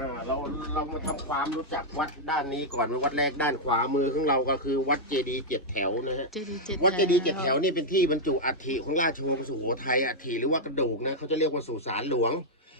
อ่าเราเรามาทำความรู้จักวัดด้านนี้ก่อนวัดแรกด้านขวามือของเราก็คือวัดเจดีย์เจ็ดแถวนะฮะ เจดีย์เจ็ดวัดเจดีย์เจ็ดแถวนี่เป็นที่บรรจุอัฐิของราชวงศ์สุโขทัยอัฐิหรือว่ากระดูกนะเขาจะเรียกว่าสุสานหลวง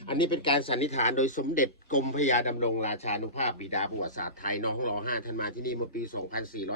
อันนี้เป็นการสันนิษฐานโดยสมเด็จกรมพระยาดำรงราชานุภาพบิดาประวัติศาสตร์ไทยน้องรอห้าท่านมาที่นี่เมื่อปี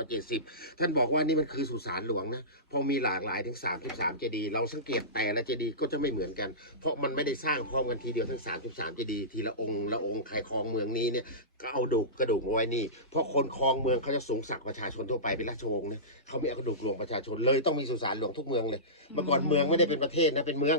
2470 ท่านบอกว่านี่มันคือสุสานหลวงนะเพราะมีหลากหลายถึง 33 เจดีย์เราสังเกตแต่ละเจดีย์ก็จะไม่เหมือนกัน เพราะมันไม่ได้สร้างพร้อมกันทีเดียวทั้ง 33 เจดีย์ทีละองค์ละองค์ใครครองเมืองนี้เนี่ยก็เอาดูกกระดูกไว้นี่ เพราะคนครองเมืองเขาจะสูงสักประชาชนทั่วไปเป็นราชวงศ์นะเขาไม่เอากระดูกรวมประชาชนเลยต้องมีสุสานหลวงทุกเมืองเลยเมื่อก่อนเมืองไม่ได้เป็นประเทศนะเป็นเมือง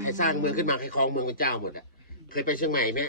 ใครสร้างเมืองขึ้นมาใครครองเมืองเป็นเจ้าหมดอะเคยไปเชียงใหม่ไหม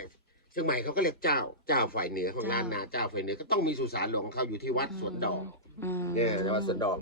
เชียงใหม่เขาก็เรียกเจ้า เจ้าฝ่ายเหนือของล้านนาเจ้าฝ่ายเหนือก็ต้องมีสุสานหลวงของเขาอยู่ที่วัดสวนดอกอืมเนี่ยแต่ว่าสวนดอก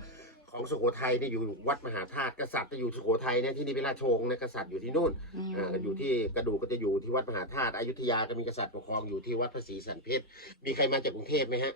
ของสุโขทัยนี่อยู่วัดมหาธาตุกษัตริย์จะอยู่สุโขทัยเนี่ยที่นี่เป็นราชวงศ์นะกษัตริย์อยู่ที่นู่นอืมอ่าอยู่ที่กระดูกก็จะอยู่ที่วัดมหาธาตุอยุธยาก็มีกษัตริย์ปกครองอยู่ที่วัดพระศรีสันเพชรมีใครมาจากกรุงเทพไหมฮะ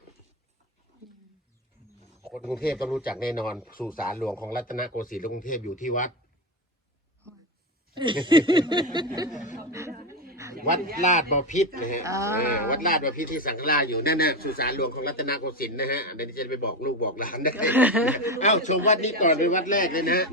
คนกรุงเทพต้องรู้จักแน่นอนสุสานหลวงของรัตนโกสินทร์กรุงเทพอยู่ที่วัด วัดลาดบพิษนะฮะอ่าเออวัดลาดบพิษที่สังฆราชอยู่นั่นน่ะสุสานหลวงของรัตนโกสินทร์นะฮะอันนี้จะไปบอกลูกบอกหลานได้ เอ้าชมวัดนี้ก่อนเป็นวัดแรกเลยนะฮะ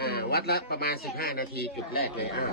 อ่าวัดละประมาณ 15 นาทีจุดแรกเลยอ่า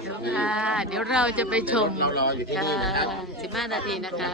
15นาทีค่ะเดี๋ยวเราจะไปชมเรารออยู่ที่นี่นะครับสิบห้านาทีนะคะ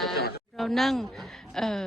เรานั่งเอ่อ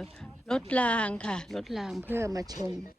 รถรางค่ะ รถรางเพื่อมาชมอันนี้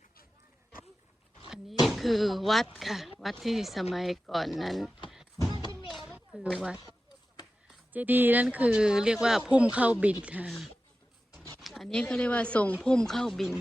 คือวัดค่ะ วัดที่สมัยก่อนนั้น คือวัด เจดีย์นั่นคือเรียกว่าพุ่มเข้าบินค่ะ อันนี้เขาเรียกว่าทรงพุ่มเข้าบิน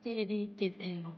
เจดีย์ติดแอว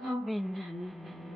เข้าบินนะเข้าบิน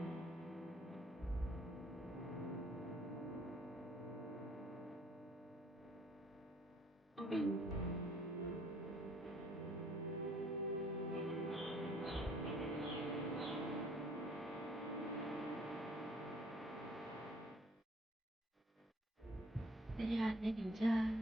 ถึงชาติ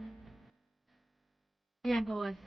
พยานประวัติ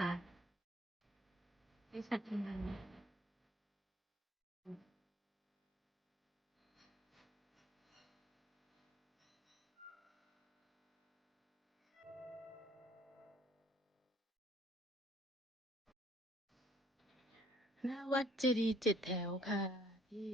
หน้าวัดเจดีย์เจ็ดแถวค่ะ ที่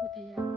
อุทยาน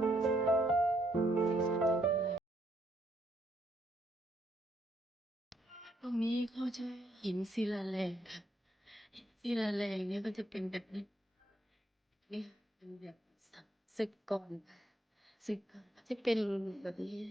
ตรงนี้เขาใช้หินศิลาแรงค่ะหินศิลาแรงเนี่ยก็จะเป็นแบบนี้นี่เป็นแบบศึกก่อนศึกก่อนจะเป็นแบบนี้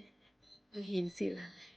คือหินศิลาแรง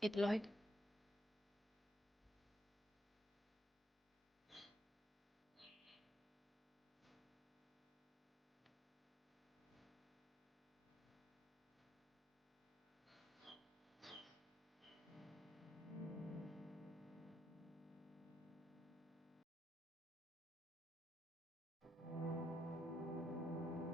เจ็ดร้อย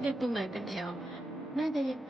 เรียกตรงไหนเป็นแถวน่าจะยัง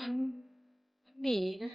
มันมีหมีนะ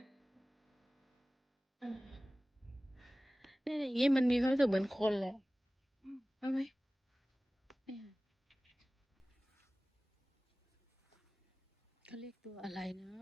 เออ เนี่ยอย่างนี้มันมีความรู้สึกเหมือนคนแหละเอาไหมเขาเรียกตัวอะไรนะ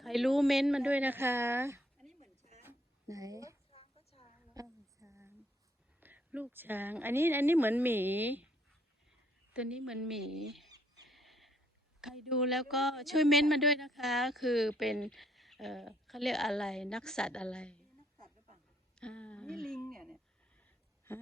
ใครรู้เม้นต์มาด้วยนะคะ อันนี้เหมือนช้างไหนช้างก็ช้างช้างลูกช้าง อันนี้ อันนี้เหมือนหมี ตัวนี้เหมือนหมี ใครดูแล้วก็ช่วยเม้นต์มาด้วยนะคะ คือเป็น เออเขาเรียกอะไรนักสัตว์อะไร นี่ลิงเนี่ยเนี่ยฮะ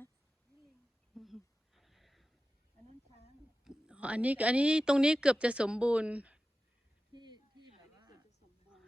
นี่ลิงอันนั้นช้างเนี่ยอ๋ออันนี้อันนี้ตรงนี้เกือบจะสมบูรณ์ที่ที่แบบว่าเกือบจะสมบูรณ์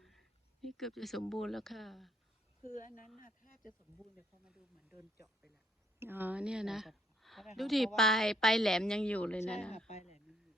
นี่เกือบจะสมบูรณ์แล้วค่ะ คืออันนั้นน่ะแทบจะสมบูรณ์แต่พอมาดูเหมือนโดนเจาะไปละอ๋อเนี่ยนะใช่ไหมคะดูดิเพราะปว่าลายปลายแหลมยังอยู่เลยใช่นะนะค่ะปลายแหลมมันอยู่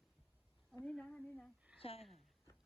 อันนี้นะอันนี้นะใช่ค่ะ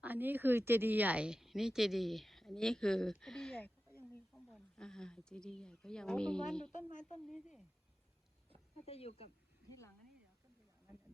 อันนี้คือเจดีย์ใหญ่ นี่เจดีย์อันนี้คือคดีใหญ่เขาก็ยังมีข้างบนอ่าเจดีย์ใหญ่ก็ยังโอ้มี คุณวันดูต้นไม้ต้นนี้สิถ้าจะอยู่กับที่หลังอันนี้เดี๋ยวต้นที่หลังมันโอ้โห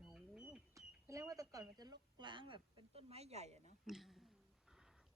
แสดงว่าแต่ก่อนมันจะลกล้างแบบเป็นต้นไม้ใหญ่อะเนาะ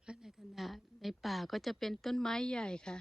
และในขณะในป่าก็จะเป็นต้นไม้ใหญ่ค่ะ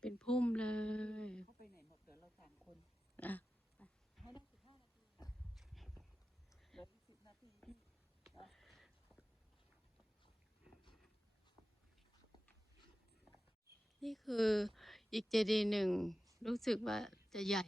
เป็นพุ่มเลย เข้าไปไหนหมดเดี๋ยวเราสามคน อะ ให้ได้สิบห้านาทีเหลืออีกสิบนาทีที่ นี่คืออีกเจดีย์หนึ่งรู้สึกว่าจะใหญ่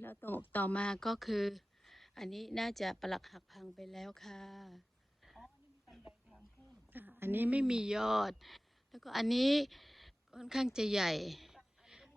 แล้วต่อต่อมาก็คือ อันนี้น่าจะปลักหักพังไปแล้วค่ะอันนี้ไม่มียอด แล้วก็อันนี้ค่อนข้างจะใหญ่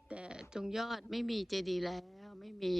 แต่ตรงยอดไม่มีเจดีย์แล้วไม่มี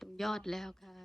ตรงยอดแล้วค่ะ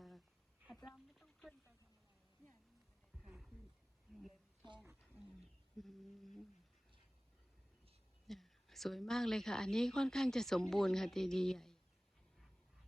สวยมากเลยค่ะ อันนี้ค่อนข้างจะสมบูรณ์ค่ะเจดีย์ใหญ่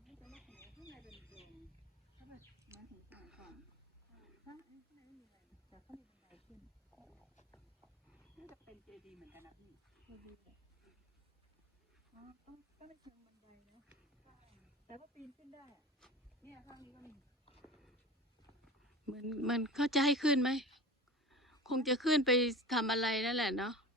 เหนือข้างในเป็นเจดีเหมือนกันนะพี่เจดีย์เนี่ยอ๋อต้องต้องเชิงบันไดนะแต่ว่าปีนขึ้นได้เนี่ยข้างนี้ก็มีเหมือนมันเขาจะให้ขึ้นไหม คงจะขึ้นไปทำอะไรนั่นแหละเนาะ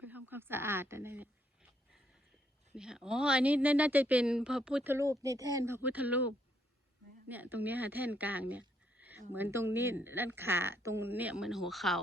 ไปทำความสะอาดอะไรเนี่ยนี่ค่ะอ๋อ อันนี้น่าจะเป็นพระพุทธรูปนี่แท่นพระพุทธรูปไหนอะเนี่ยตรงเนี้ยค่ะแท่นกลางเนี่ย เหมือนตรงนี้ด้านขาตรงเนี้ยเหมือนหัวเข่า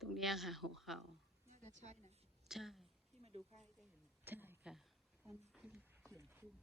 ตรงเนี้ยค่ะ หัวเข่าน่าจะใช่นะใช่ที่มาดูค่ายก็เห็นใช่ค่ะท่านขึ้นเขียนขึ้น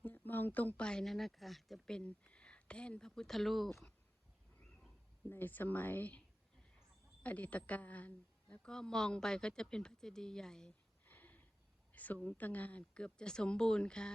เนี่ยมองตรงไปนั่นนะคะ จะเป็นแท่นพระพุทธรูป ในสมัย อดีตการ แล้วก็มองไปก็จะเป็นพระเจดีย์ใหญ่ สูงตะงานเกือบจะสมบูรณ์ค่ะ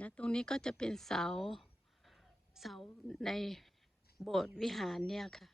นะตรงนี้ก็จะเป็นเสา เสาในโบสถ์วิหารเนี่ยค่ะ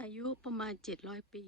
อายุประมาณเจ็ดร้อยปี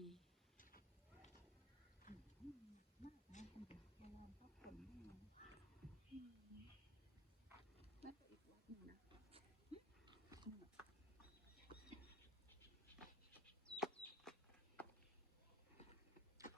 น่าจะอีกวัดหนึ่งนะ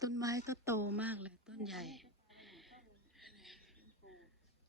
ต้นไม้ก็โตมากเลย ต้นใหญ่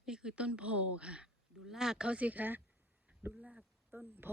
นี่คือต้นโพค่ะ ดูรากเขาสิคะ ดูรากต้นโพ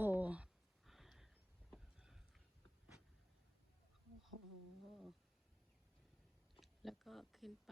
แล้วก็ขึ้นไป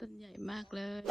ต้นใหญ่มากเลย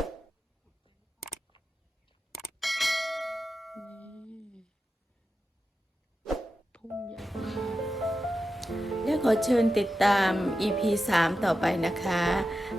นี่พุ่มใหญ่ และขอเชิญติดตาม EP 3 ต่อไปนะคะ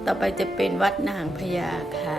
ต่อไปจะเป็นวัดนางพญาค่ะ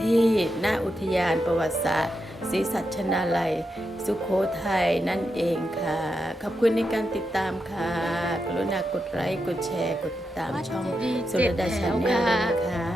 ที่หน้าอุทยานประวัติศาสตร์ศรีสัชนาลัย สุโขทัยนั่นเองค่ะ ขอบคุณในการติดตามค่ะ กรุณากดไลค์กดแชร์ กดติดตามช่องสุรดาชาแนลนะคะ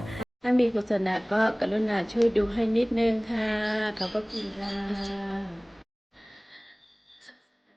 ถ้ามีโฆษณาก็กรุณาช่วยดูให้นิดนึงค่ะ ขอบพระคุณค่ะ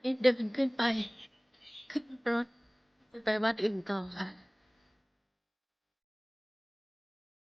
นี่เดินขึ้นไป ขึ้นรถไปวัดอื่นต่อค่ะ